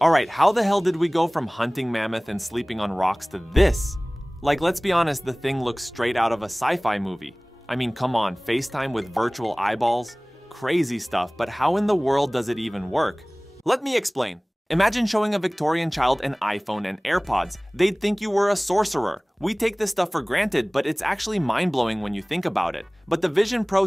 Alright, how the hell did we go from hunting mammoth and sleeping on rocks to this? Like, let's be honest, the thing looks straight out of a sci-fi movie. I mean, come on, FaceTime with virtual eyeballs? Crazy stuff, but how in the world does it even work? Let me explain. Imagine showing a Victorian child an iPhone and AirPods. They'd think you were a sorcerer. We take this stuff for granted, but it's actually mind-blowing when you think about it. But the Vision Pro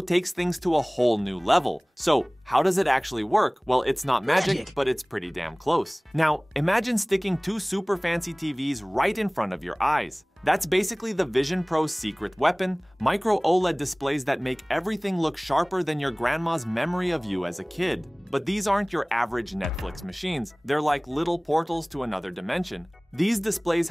takes things to a whole new level. So, how does it actually work? Well, it's not magic, magic, but it's pretty damn close. Now, imagine sticking two super fancy TVs right in front of your eyes. That's basically the Vision Pro's secret weapon, micro OLED displays that make everything look sharper than your grandma's memory of you as a kid. But these aren't your average Netflix machines, they're like little portals to another dimension. These displays,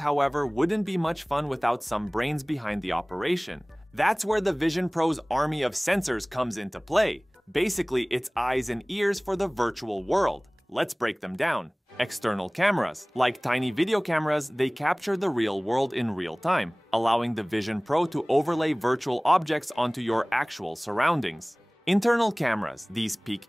however, wouldn't be much fun without some brains behind the operation. That's where the Vision Pro's army of sensors comes into play. Basically, it's eyes and ears for the virtual world. Let's break them down. External cameras. Like tiny video cameras, they capture the real world in real time, allowing the Vision Pro to overlay virtual objects onto your actual surroundings. Internal cameras. These peek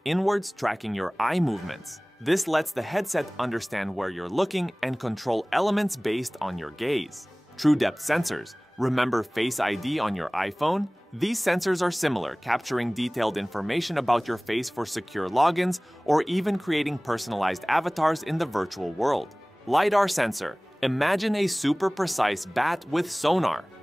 inwards, tracking your eye movements. This lets the headset understand where you're looking and control elements based on your gaze. True depth sensors. Remember Face ID on your iPhone? These sensors are similar, capturing detailed information about your face for secure logins or even creating personalized avatars in the virtual world. LiDAR sensor. Imagine a super precise bat with sonar.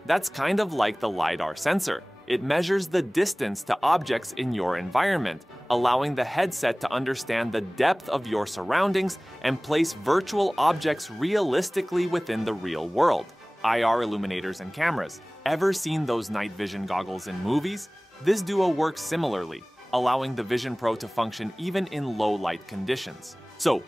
That's kind of like the LiDAR sensor. It measures the distance to objects in your environment, allowing the headset to understand the depth of your surroundings and place virtual objects realistically within the real world. IR illuminators and cameras. Ever seen those night vision goggles in movies? This duo works similarly, allowing the Vision Pro to function even in low light conditions. So,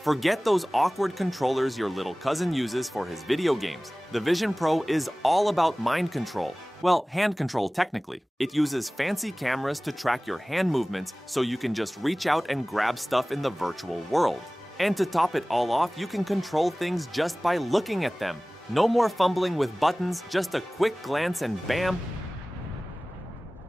forget those awkward controllers your little cousin uses for his video games. The Vision Pro is all about mind control. Well, hand control technically. It uses fancy cameras to track your hand movements so you can just reach out and grab stuff in the virtual world. And to top it all off, you can control things just by looking at them, no more fumbling with buttons, just a quick glance and bam,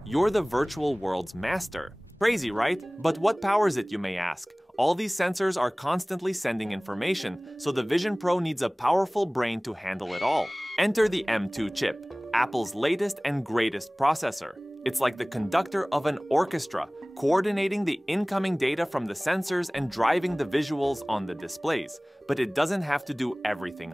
you're the virtual world's master. Crazy, right? But what powers it, you may ask? All these sensors are constantly sending information, so the Vision Pro needs a powerful brain to handle it all. Enter the M2 chip, Apple's latest and greatest processor. It's like the conductor of an orchestra, coordinating the incoming data from the sensors and driving the visuals on the displays. But it doesn't have to do everything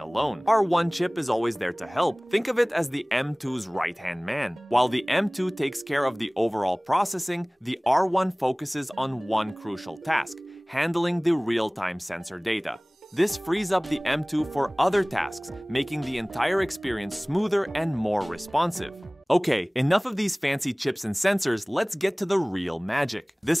alone. R1 chip is always there to help. Think of it as the M2's right-hand man. While the M2 takes care of the overall processing, the R1 focuses on one crucial task, handling the real-time sensor data. This frees up the M2 for other tasks, making the entire experience smoother and more responsive. Okay, enough of these fancy chips and sensors, let's get to the real magic. This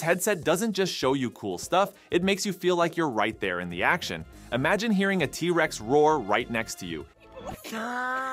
headset doesn't just show you cool stuff, it makes you feel like you're right there in the action. Imagine hearing a T-Rex roar right next to you,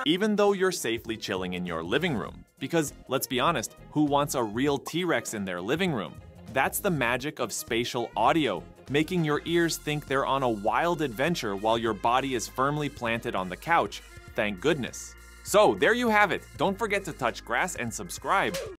even though you're safely chilling in your living room. Because, let's be honest, who wants a real T-Rex in their living room? That's the magic of spatial audio, making your ears think they're on a wild adventure while your body is firmly planted on the couch. Thank goodness. So, there you have it. Don't forget to touch grass and subscribe.